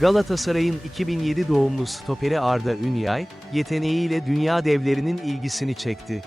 Galatasaray'ın 2007 doğumlu stoperi Arda Ünyay, yeteneğiyle dünya devlerinin ilgisini çekti.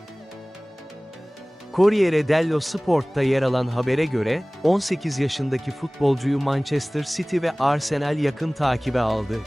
Corriere dello Sport'ta yer alan habere göre, 18 yaşındaki futbolcuyu Manchester City ve Arsenal yakın takibe aldı.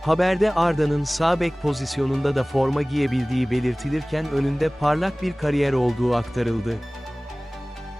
Haberde Arda'nın sağ bek pozisyonunda da forma giyebildiği belirtilirken önünde parlak bir kariyer olduğu aktarıldı.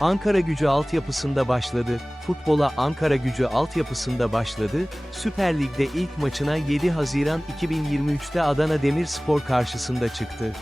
Ankara gücü altyapısında başladı, futbola Ankara gücü altyapısında başladı, Süper Lig'de ilk maçına 7 Haziran 2023'te Adana Demirspor karşısında çıktı.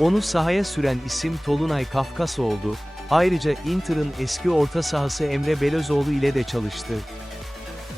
Onu sahaya süren isim Tolunay Kafkas oldu, ayrıca Inter'ın eski orta sahası Emre Belözoğlu ile de çalıştı.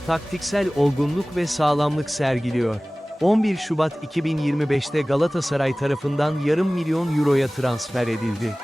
Taktiksel olgunluk ve sağlamlık sergiliyor. 11 Şubat 2025'te Galatasaray tarafından yarım milyon euroya transfer edildi.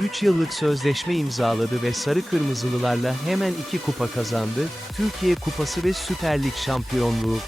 3 yıllık sözleşme imzaladı ve sarı kırmızılılarla hemen iki kupa kazandı, Türkiye Kupası ve Süper Lig şampiyonluğu.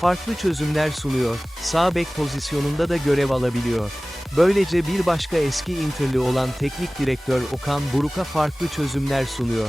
Farklı çözümler sunuyor, sağ bek pozisyonunda da görev alabiliyor. Böylece bir başka eski Inter'li olan teknik direktör Okan Buruk'a farklı çözümler sunuyor.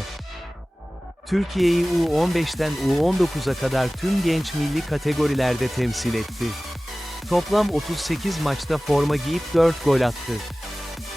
Türkiye'yi U15'ten U19'a kadar tüm genç milli kategorilerde temsil etti. Toplam 38 maçta forma giyip 4 gol attı.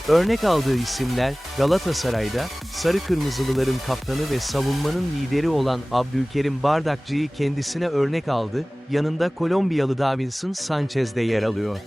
Örnek aldığı isimler, Galatasaray'da, Sarı Kırmızılıların kaptanı ve savunmanın lideri olan Abdülkerim Bardakçı'yı kendisine örnek aldı, yanında Kolombiyalı Davinson Sanchez de yer alıyor.